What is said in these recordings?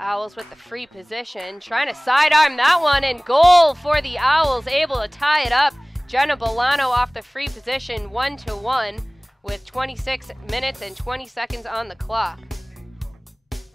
Owls with the free position, trying to sidearm that one, and goal for the Owls, able to tie it up. Jenna Bolano off the free position, one to one, with 26 minutes and 20 seconds on the clock.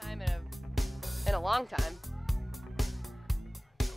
Time in a, in a long time.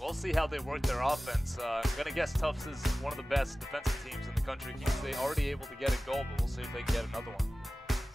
We'll see how they work their offense. Uh, I'm going to guess Tufts is one of the best defensive teams in the country. Keeps they already able to get a goal, but we'll see if they can get another one.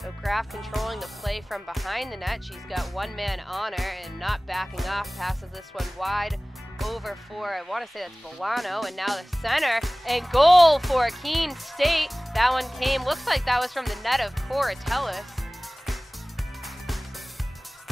So Graf controlling the play from behind the net. She's got one man on her and not backing off. Passes this one wide over for, I want to say that's Bolano. And now the center and goal for Keene State. That one came, looks like that was from the net of Coratellis.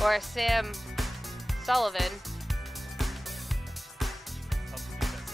Or Sam Sullivan.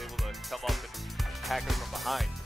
Able to come up and from behind.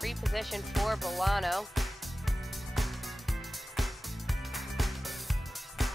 Free position for Bolano.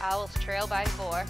Owls trail by four.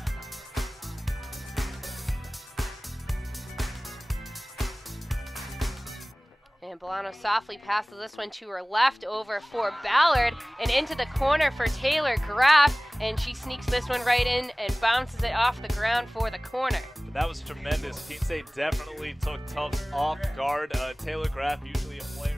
And Bolano softly passes this one to her left over for Ballard and into the corner for Taylor Graff. And she sneaks this one right in and bounces it off the ground for the corner. That was tremendous. Keene State definitely took Tufts off guard. Uh, Taylor Graff, usually a player.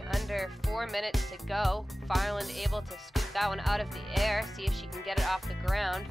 Under four minutes to go. Farland able to scoop that one out of the air, see if she can get it off the ground.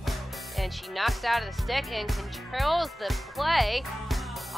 And she knocks out of the stick and controls the play.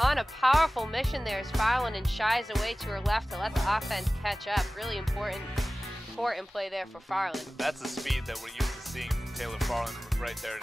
On a powerful mission there is Farland and shies away to her left to let the offense catch up. Really important, important play there for Farland. That's the speed that we're used to seeing Taylor Farland right there.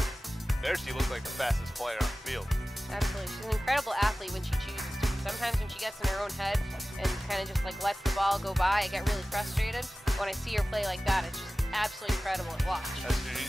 There she looked like the fastest player on the field. Absolutely. She's an incredible athlete when she chooses to. Sometimes when she gets in her own head and kind of just like lets the ball go by, I get really frustrated. When I see her play like that, it's just absolutely incredible to watch.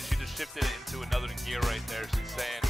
She, just shifted it into another gear right there. She's saying,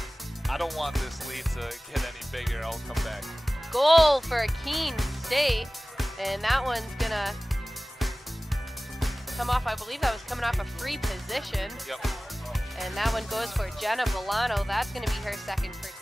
I don't want this lead to get any bigger. I'll come back. Goal for Keene State. And that one's going to come off, I believe that was coming off a free position. Yep. And that one goes for Jenna Bolano. That's going to be her second for today. We'll give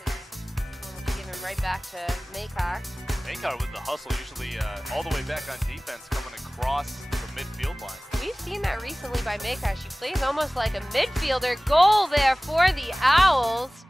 him right back to Makar. Mankar with the hustle, usually uh, all the way back on defense, coming across the midfield line. We've seen that recently by Makar. She plays almost like a midfielder. Goal there for the Owls.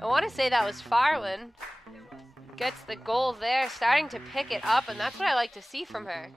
I want to say that was Farland. Gets the goal there, starting to pick it up, and that's what I like to see from her.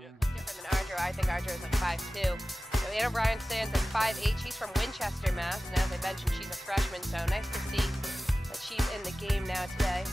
Yeah. Different than Ardro. I think Ardro is like 5'2". So Anna Bryan stands at 5'8". She's from Winchester, Mass. And as I mentioned, she's a freshman, so nice to see that she's in the game now today.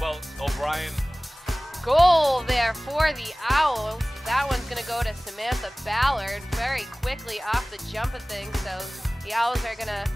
Well, O'Brien, Goal there for the Owls. That one's going to go to Samantha Ballard very quickly off the jump of things. So the Owls are going to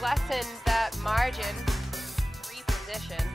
lessen that margin. Reposition.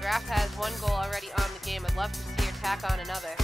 Graf has one goal already on the game. I'd love to see her tack on another.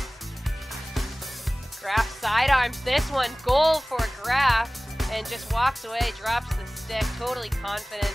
Graf sidearms this one. Goal for Graf and just walks away, drops the stick, totally confident.